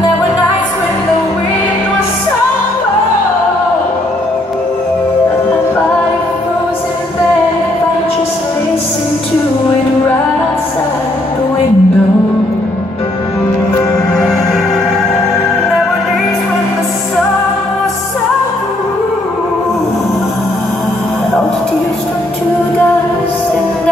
never know.